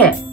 it.